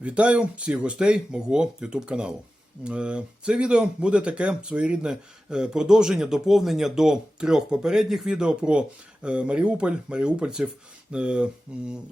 Вітаю всіх гостей мого YouTube каналу. Е, Це відео буде таке своєрідне е, продовження, доповнення до трьох попередніх відео про е, Маріуполь, маріупольців,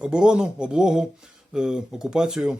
оборону, облогу, окупацію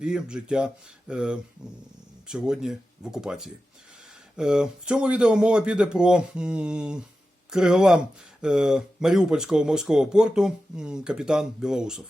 і життя сьогодні в окупації. В цьому відео мова піде про криголам Маріупольського морського порту капітан Білоусов.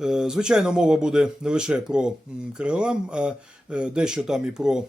Е, Звичайно, мова буде не лише про криголам, а е, дещо там і про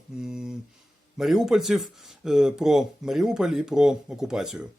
маріупольців, е, про Маріуполь і про окупацію.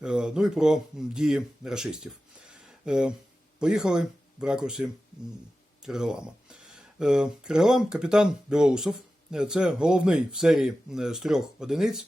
Ну і про дії рашистів. Е, Поїхали в ракурсі Криголама. Криголам капітан Білоусов. Це головний в серії з трьох одиниць.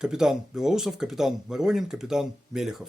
Капітан Білоусов, капітан Воронін, капітан Мелехов.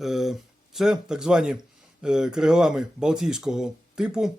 Е, Це так звані е, криголами Балтійського типу.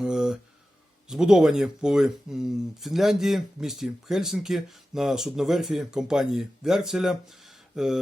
Е, Збудовані були в Фінляндії, в місті Хельсінкі, на судноверфі компанії Вярцеля е,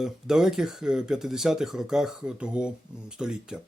в далеких е, 50-х роках того століття.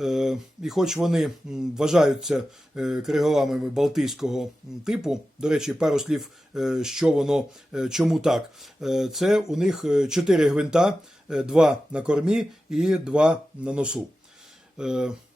Е, І хоч вони вважаються е, криголамами Балтійського типу, до речі, пару слів, е, що воно, чому так. Це у них чотири гвинта, два на кормі і два на носу.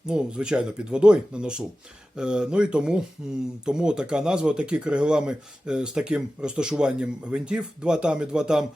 Ну, звичайно, під водою на носу. Ну і тому, тому така назва, такі криголами з таким розташуванням гвинтів, два там і два там,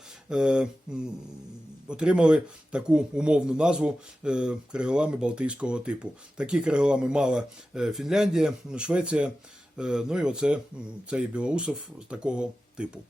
отримали таку умовну назву е, криголами Балтійського типу. Такі криголами мала е, Фінляндія, Швеція, е, ну і оце цей Білоусов такого типу.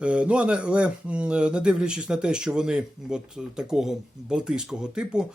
Ну, але не дивлячись на те, що вони от такого балтійського типу,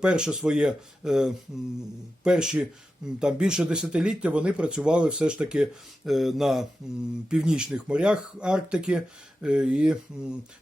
перше своє, перші там більше десятиліття вони працювали все ж таки е, на північних морях Арктики е, і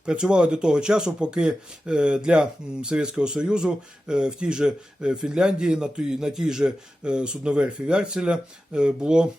працювали до того часу, поки е, для Совєтського Союзу в тій же Фінляндії, на тій, на тій же судноверфі Вярцеля було,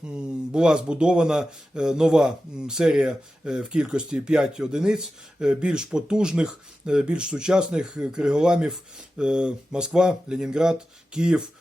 була збудована нова серія в кількості 5 одиниць, більш потужних, більш сучасних криголамів Москва, Ленінград, Київ,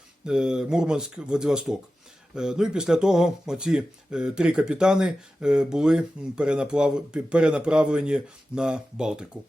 Мурманськ, Владивосток. Е, Ну і після того оці е, три капітани е, були перенаправлені на Балтику.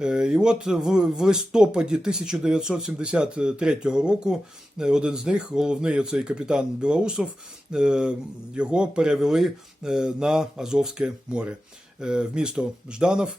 Е, І от в, листопаді 1973 року е, один з них, головний оцей капітан Білоусов, е, його перевели е, на Азовське море е, в місто Жданов.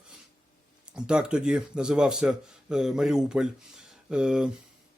Так тоді називався е, Маріуполь.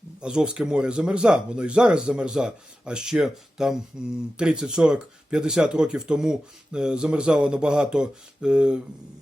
Е, Азовське море замерза, воно і зараз замерза, а ще там м, 30, 40, 50 років тому е, замерзало набагато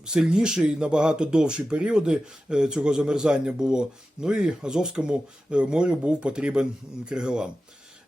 сильніше і набагато довші періоди е, цього замерзання було. Ну і Азовському е, морю був потрібен Кригелам.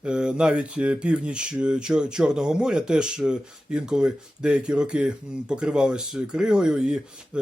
Е, Навіть е, північ е, Чорного моря теж інколи деякі роки покривалась кригою, і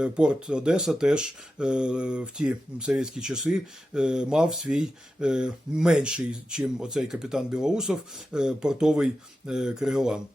порт Одеса теж в ті совєтські часи мав свій менший, чим оцей капітан Білоусов, портовий Криголан.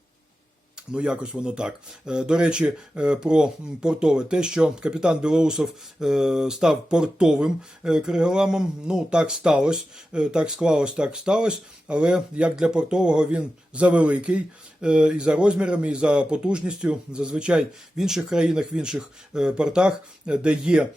Ну, якось воно так. Е, До речі, е, про портове. Те, що капітан Білоусов е, став портовим криголамом, ну так сталося, так склалось, так сталося. Але як для портового він завеликий і за розмірами, і за потужністю. Зазвичай в інших країнах, в інших портах, де є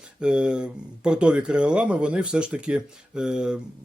портові криголами, вони все ж таки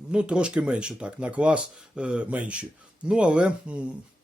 ну, трошки менше, так, на клас менші. Ну, але.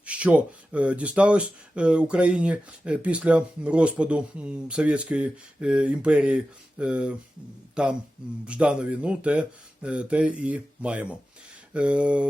Що е, дісталось е, Україні е, після розпаду Совєтської імперії там, в Жданові, ну, те, те і маємо.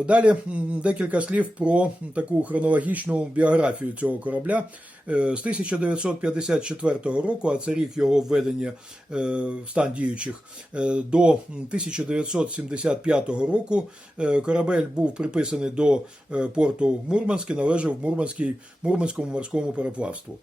Далі декілька слів про таку хронологічну біографію цього корабля. Е, З 1954 року, а це рік його введення е, в стан діючих, е, до 1975 року корабель був приписаний до порту Мурманськ і належав Мурманській, Мурманському морському пароплавству.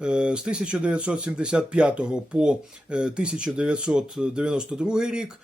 З 1975 по е, 1992 рік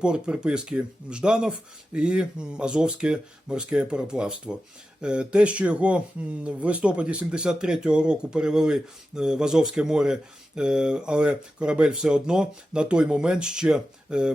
порт приписки Жданов і Азовське морське пароплавство. Е, Те, що його в листопаді 73-го року перевели е, в Азовське море, е, але корабель все одно на той момент ще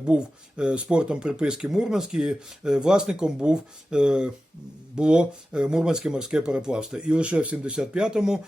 був е, з портом приписки Мурманський, е, власником був було Мурманське морське пароплавство. І лише в 75-му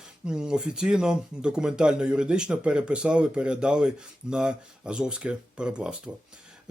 офіційно, документально, юридично переписали, передали на Азовське пароплавство.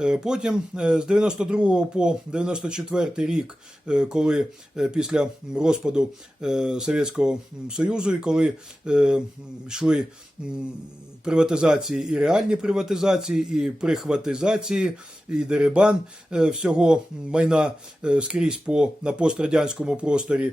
Е, Потім е, з 92 по 94 рік, е, коли після розпаду Совєтського Союзу і коли йшли приватизації і реальні приватизації, і прихватизації, і дерибан всього майна скрізь по на пострадянському просторі,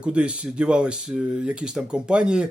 кудись дівались якісь там компанії,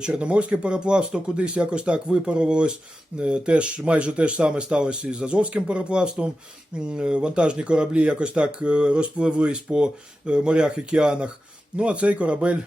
Чорноморське пароплавство кудись якось так випарувалось. Теж майже те ж саме сталося і з Азовським пароплавством. М, е, Вантажні кораблі якось так е, розпливлись по е, морях і океанах. Ну а цей корабель,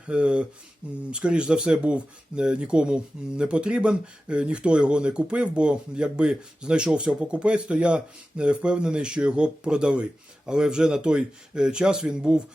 скоріш за все, був е, нікому не потрібен, е, ніхто його не купив, бо якби знайшовся покупець, то я е, впевнений, що його продали. Але вже на той час він був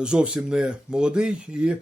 зовсім не молодий і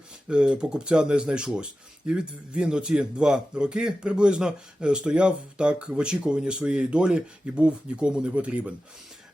покупця не знайшлось. І від він оці два роки приблизно стояв так в очікуванні своєї долі і був нікому не потрібен.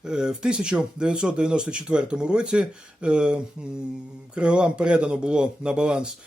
В 1994 році Криголам передано було на баланс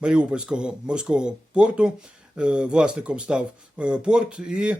Маріупольського морського порту. Е, Власником став е, порт, і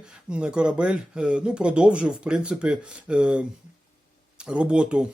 корабель е, ну, продовжив, в принципі, е, роботу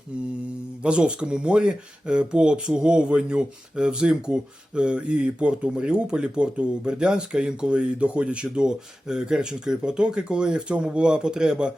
в Азовському морі е, по обслуговуванню е, взимку е, і порту Маріуполі, порту Бердянська, інколи доходячи до е, Керченської протоки, коли в цьому була потреба.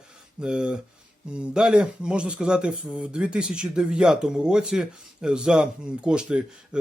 Далі можна сказати, в 2009 році е, за кошти е,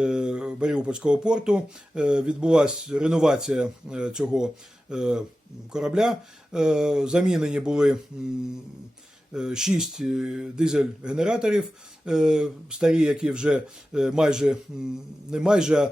Маріупольського порту е, відбулася реновація цього корабля. Замінені були м, е, шість е, дизель-генераторів е, старі, які вже майже не майже а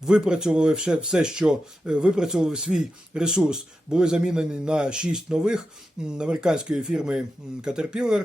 випрацьовували все, що випрацьовували свій ресурс, були замінені на шість нових американської фірми Caterpillar.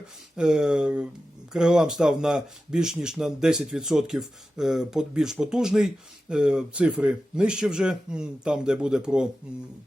Криголам став на більш ніж на 10% е, більш потужний. Цифри нижче вже, там, де буде про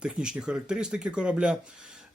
технічні характеристики корабля.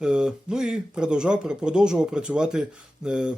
Е, Ну і продовжав, продовжував працювати е,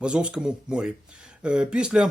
в Азовському морі. Е, Після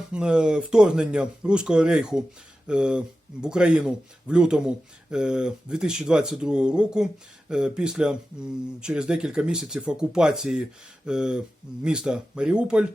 вторгнення Руського рейху в Україну в лютому е, 2022 року, після через декілька місяців окупації міста Маріуполь,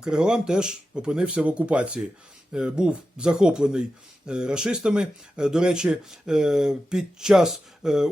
Криголам теж опинився в окупації. Е, Був захоплений е, рашистами. Е, До речі, під час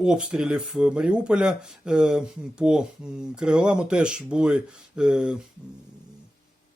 обстрілів Маріуполя по Криголаму теж були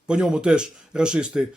по ньому теж рашисти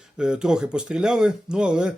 трохи постріляли, ну але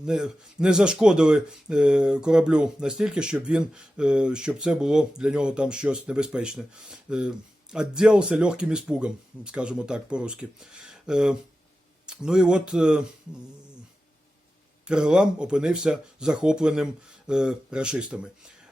не, не зашкодили кораблю настільки, щоб він щоб це було для нього там щось небезпечне. Отделался легким испугом, скажімо так, по-русски. Ну і от е, опинився захопленим е, рашистами.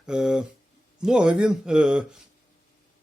Е, ну, але він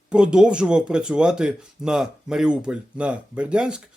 продовжував працювати на Маріуполь на Бердянськ.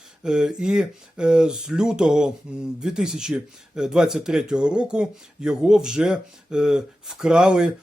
І з лютого 2023 року його вже вкрали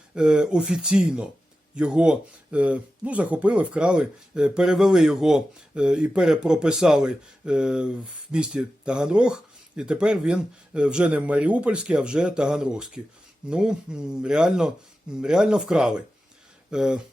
офіційно. Його е, ну, захопили, вкрали, е, перевели його е, і перепрописали в місті Таганрог. І тепер він вже не Маріупольський, а вже Таганрогський. Ну, реально, реально вкрали.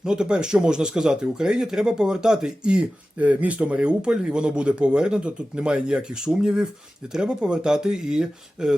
Ну, тепер що можна сказати? Україні треба повертати і місто Маріуполь, і воно буде повернуто. Тут немає ніяких сумнівів. І треба повертати і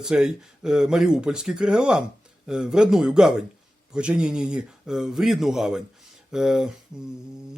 цей Маріупольський Кригелам е, в родную гавань. Хоча ні, ні, ні, е, в рідну гавань. Е,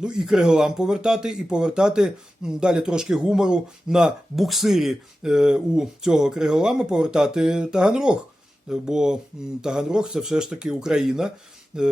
Ну і Криголам повертати, і повертати далі трошки гумору на буксирі е, у цього Криголама повертати Таганрог. Бо Таганрог це все ж таки Україна.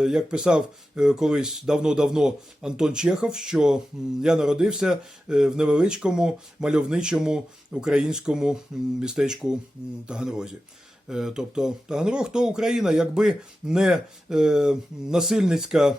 Як писав колись давно-давно Антон Чехов, що я народився в невеличкому мальовничому українському містечку Таганрозі. Е, Тобто Таганрог то Україна, якби не е, насильницька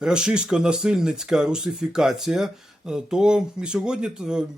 рашистсько-насильницька русифікація, е, то і сьогодні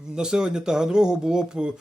населення Таганрогу було б,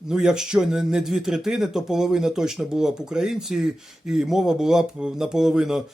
ну якщо не дві третини, то половина точно була б українці, і мова була б наполовину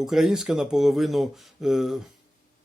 українська, наполовину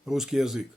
русський язик.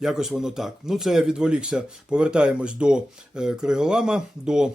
Якось воно так. Ну, це я відволікся. Повертаємось до е, Криголама, до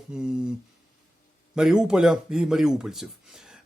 Маріуполя і маріупольців.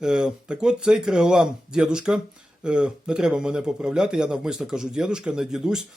Е, так от цей Криголам дідушка, е, не треба мене поправляти, я навмисно кажу дідушка, не дідусь.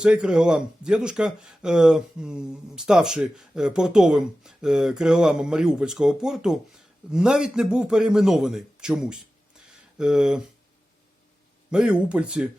Цей Криголам дідушка, ставши портовим Криголамом Маріупольського порту, навіть не був перейменований чомусь. Маріупольці,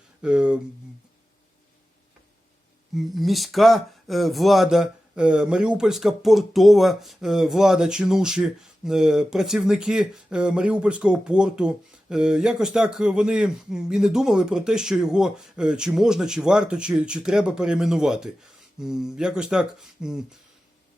міська е, влада, е, Маріупольська портова е, влада чинуші, працівники Маріупольського порту. Якось так вони і не думали про те, що його чи можна, чи варто, чи, чи треба перейменувати. Якось так.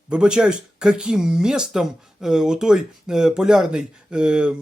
Вибачаюсь, яким містом е, отой е, полярний е,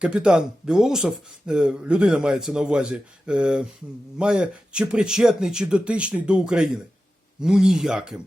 капітан Білоусов, е, людина мається на увазі, е, має чи причетний, чи дотичний до України? Ну ніяким.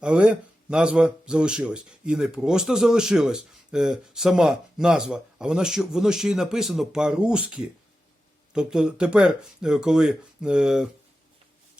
Але назва залишилась. І не просто залишилась е, сама назва, а вона що, воно ще й написано по-русски. Тобто тепер, коли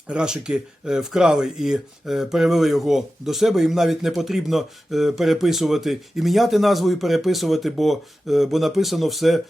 рашики е, вкрали і е, перевели його до себе, їм навіть не потрібно е, переписувати і міняти назву, і переписувати, бо, бо написано все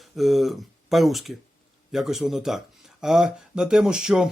по-русски. Якось воно так. А на тему, що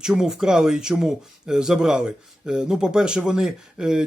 чому вкрали і чому забрали. Ну, по-перше, вони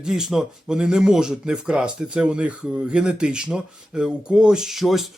дійсно вони не можуть не вкрасти. Це у них генетично. У когось щось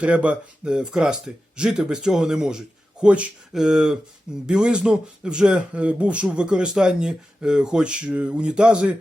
треба вкрасти. Жити без цього не можуть. Хоч е, білизну вже е, бувшу в використанні, е, хоч унітази,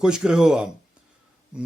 хоч криголам.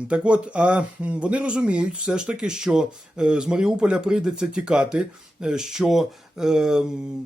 Так от, а вони розуміють все ж таки, що з Маріуполя прийдеться тікати, що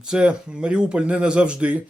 це Маріуполь не назавжди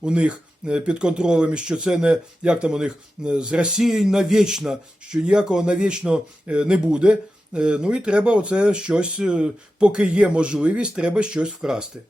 у них під контролем, що це не як там у них з Росією навічно, що ніякого навічно не буде. Е, Ну і треба оце щось, е, поки є можливість, треба щось вкрасти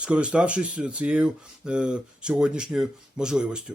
скориставшись цією е, сьогоднішньою можливістю.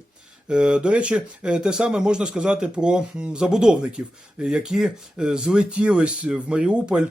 До речі, те саме можна сказати про забудовників, які злетілись в Маріуполь.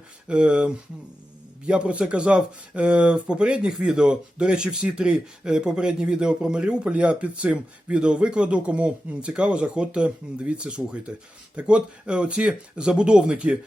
Я про це казав е, в попередніх відео. До речі, всі три е, попередні відео про Маріуполь я під цим відео викладу. Кому цікаво, заходьте, дивіться, слухайте. Так от, е, ці забудовники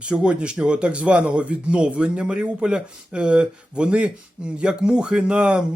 сьогоднішнього так званого відновлення Маріуполя, вони як мухи на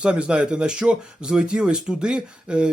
самі знаєте на що, злетілись туди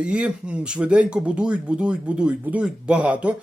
і швиденько будують, будують, будують, будують багато.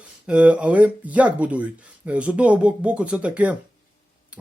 Але як будують? З одного бок- боку, це таке.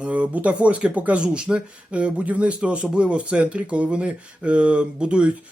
Е, Бутафорське показушне е, будівництво, особливо в центрі, коли вони е, будують,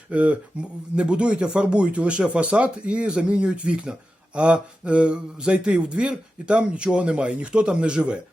не будують, а фарбують лише фасад і замінюють вікна. А зайти в двір і там нічого немає, ніхто там не живе.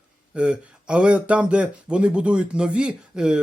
Але там, де вони будують нові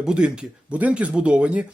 будинки, будинки збудовані,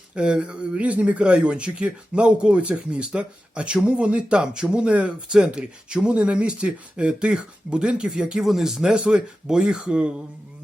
різні мікрорайончики на околицях міста. А чому вони там? Чому не в центрі? Чому не на місці тих будинків, які вони знесли, бо їх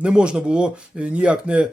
не можна було е, ніяк не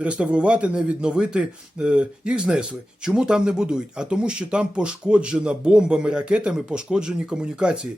реставрувати, не відновити. Е, Їх знесли. Чому там не будують? А тому, що там пошкоджена бомбами, ракетами, пошкоджені комунікації.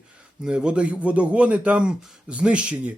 Е, Водогони там знищені,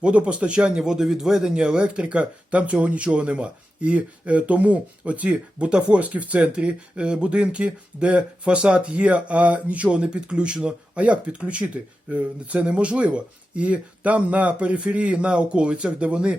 водопостачання, водовідведення, електрика, там цього нічого нема. І е, тому оці бутафорські в центрі е, будинки, де фасад є, а нічого не підключено. А як підключити? Е, Це неможливо. І там на периферії, на околицях, де вони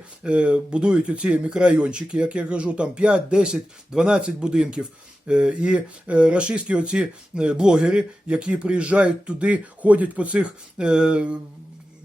будують оці мікрорайончики, як я кажу, там 5, 10, 12 будинків. І рашистські оці блогери, які приїжджають туди, ходять по цих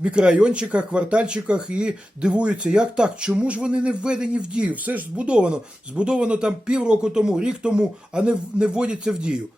мікрорайончиках, квартальчиках і дивуються, як так, чому ж вони не введені в дію? Все ж збудовано. Збудовано там півроку тому, рік тому, а не, не вводяться в дію.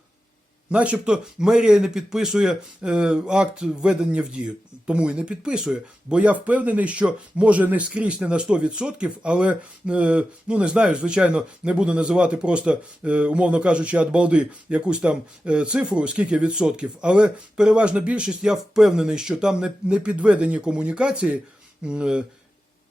Начебто мерія не підписує е, акт введення в дію. Тому і не підписує. Бо я впевнений, що може не скрізь не на 100%, але е, ну не знаю, звичайно, не буду називати просто, е, умовно кажучи, від балди якусь там е, цифру, скільки відсотків, але переважна більшість я впевнений, що там не, не підведені комунікації, е,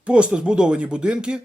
просто збудовані будинки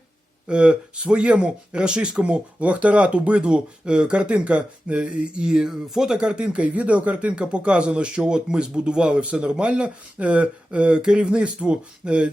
своєму рашистському лахтарату бидву е, картинка е, і фотокартинка, і відеокартинка показано, що от ми збудували все нормально. Е, е, Керівництву е,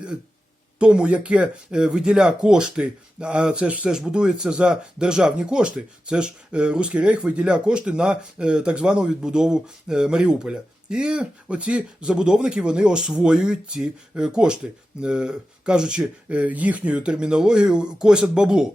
тому, яке е, виділя кошти, а це ж все ж будується за державні кошти. Це ж е, Руський Рейх виділя кошти на е, так звану відбудову е, Маріуполя. І оці забудовники вони освоюють ці е, кошти, Е, кажучи е, їхньою термінологією, косять бабло.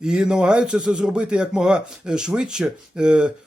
І намагаються це зробити як мога швидше.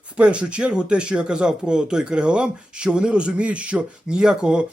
В першу чергу, те, що я казав про той Криголам, що вони розуміють, що ніякого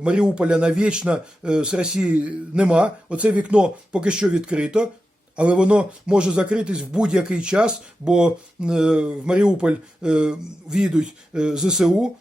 Маріуполя навічно з Росії нема. Оце вікно поки що відкрито. Але воно може закритись в будь-який час, бо е, в Маріуполь е, війдуть е, ЗСУ,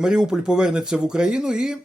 Маріуполь повернеться в Україну і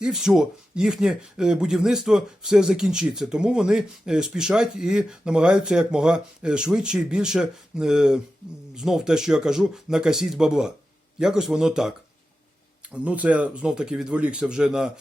і все, їхнє будівництво все закінчиться. Тому вони спішать і намагаються як мога швидше і більше, знов те, що я кажу, накасіть бабла. Якось воно так. Ну, це я знов таки відволікся вже на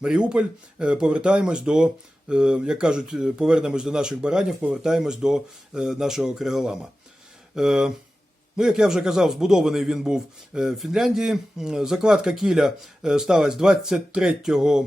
Маріуполь. Е, повертаємось до, е, як кажуть, е, повернемось до наших баранів, повертаємось до нашого Криголама. Ну, як я вже казав, збудований він був в Фінляндії. Закладка кіля сталася 23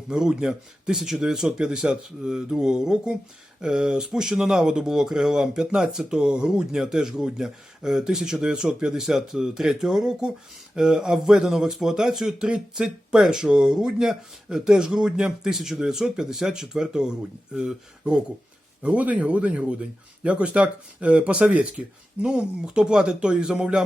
грудня 1952 року. Е, Спущено на воду було Криголам 15 грудня, теж грудня е, 1953 року, е, а введено в експлуатацію 31 грудня, е, теж грудня 1954 грудня, е, року. Грудень, грудень, грудень. Якось так е, по-совєтськи. Ну, хто платить, той і замовляє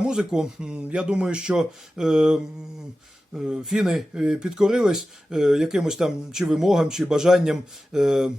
музику. Я думаю, що е, е, фіни е, підкорились е, якимось там чи вимогам, чи бажанням е,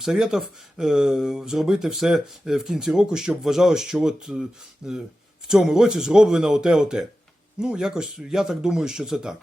совєтів е, зробити все е, в кінці року, щоб вважалось, що от е, е, в цьому році зроблено оте оте. Ну, якось я так думаю, що це так.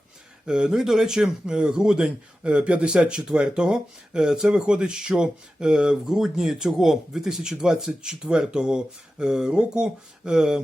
Е, Ну і до речі, е, грудень е, 54-го. е, Це виходить, що е, в грудні цього 2024 е, року е,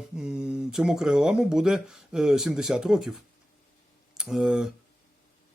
цьому криголаму буде е, 70 років. Е,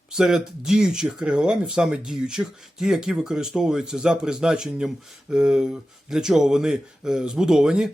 Серед діючих криголамів, саме діючих, ті, які використовуються за призначенням, е, для чого вони е, збудовані,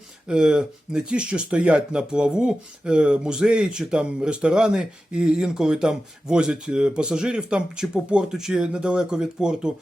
не ті, що стоять на плаву, музеї чи там ресторани, і інколи там возять пасажирів там чи по порту, чи недалеко від порту.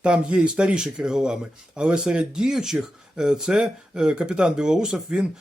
Там є і старіші криголами. Але серед діючих це капітан Білоусов, він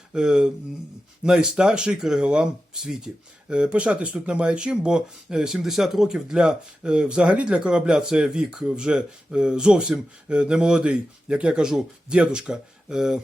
найстарший криголам в світі. Е, Пишатись тут немає чим, бо е, 70 років для е, взагалі для корабля це вік вже е, зовсім е, не молодий, як я кажу, дідушка. Е,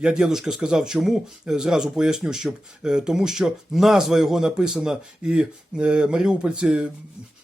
Я дідушка сказав, чому е, зразу поясню, щоб е, тому, що назва його написана, і е, маріупольці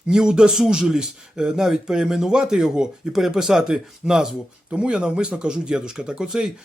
не удосужились е, навіть перейменувати його і переписати назву. Тому я навмисно кажу дідушка. Так оцей.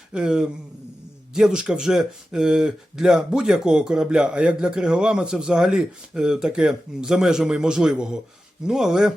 Дідушка вже е, для будь-якого корабля, а як для Криголама це взагалі е, таке за межами можливого. Ну, але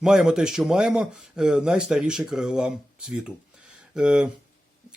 маємо те, що маємо, е, найстаріший Криголам світу.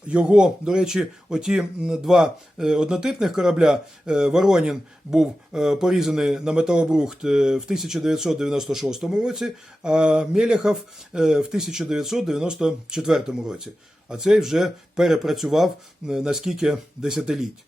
Його, до речі, оті два однотипних корабля Воронін був порізаний на металобрухт в 1996 році, а Мелехов е, в 1994 році. А цей вже перепрацював е, на скільки десятиліть.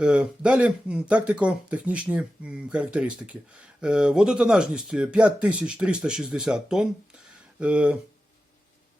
Е, Далі тактико-технічні характеристики. Е, Водотонажність 5360 тонн. Е,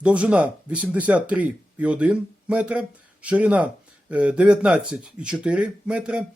Довжина 83,1 метра, ширина е, 19,4 метра,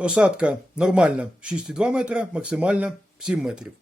осадка нормальна 6,2 метра, максимальна 7 метрів.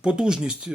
Потужність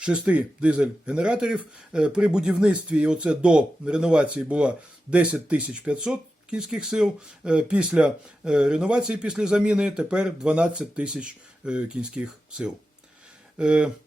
шести дизель-генераторів. Е, При будівництві, і оце до реновації була 10 500 кінських сил. Е, Після е, реновації, після заміни, тепер 12 тисяч кінських сил.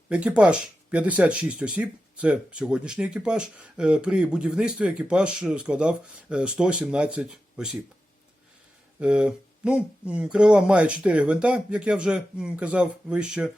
Екіпаж 56 осіб. Це сьогоднішній екіпаж. При будівництві екіпаж складав е, 117 осіб. Ну, крила має 4 гвинта, як я вже казав вище.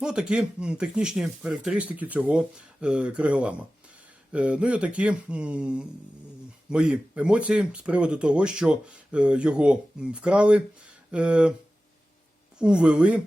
Ну, такі технічні характеристики цього е, криголама. Е, Ну і такі мої емоції з приводу того, що е, його вкрали, увели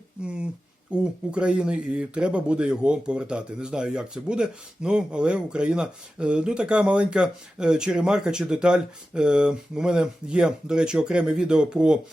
у України, і треба буде його повертати. Не знаю, як це буде. Ну але Україна е, ну така маленька е, черемарка чи деталь. Е, У мене є, до речі, окреме відео про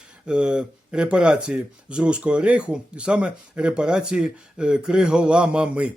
репарації з Руського рейху, і саме репарації криголамами.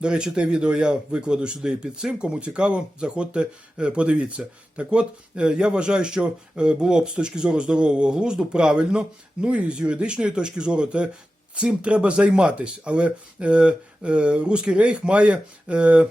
До речі, те відео я викладу сюди під цим. Кому цікаво, заходьте, подивіться. Так от, я вважаю, що було б з точки зору здорового глузду правильно, ну і з юридичної точки зору, те, цим треба займатися. Але е, е, Руський рейх має. Е,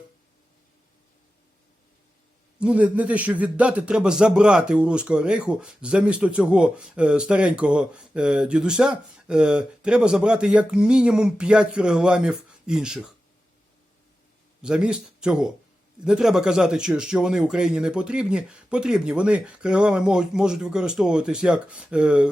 Ну, не, не те, що віддати, треба забрати у Руського рейху замість цього е, старенького е, дідуся, е, треба забрати як мінімум 5 кілограмів інших замість цього. Не треба казати, що вони Україні не потрібні. Потрібні. Вони крилами можуть, можуть використовуватись як, е,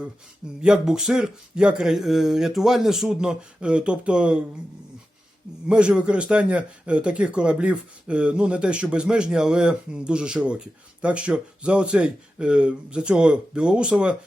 як буксир, як е, рятувальне судно. Е, тобто межі використання таких кораблів ну не те, що безмежні, але дуже широкі. Так що за оцей за цього Білоусова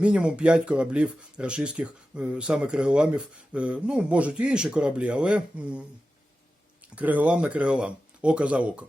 мінімум 5 кораблів рашистських, саме криголамів. Ну, можуть і інші кораблі, але криголам на криголам, око за око.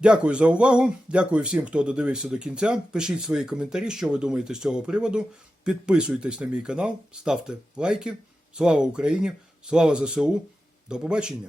Дякую за увагу. Дякую всім, хто додивився до кінця. Пишіть свої коментарі, що ви думаєте з цього приводу. Підписуйтесь на мій канал, ставте лайки. Слава Україні! Слава ЗСУ! До побачення!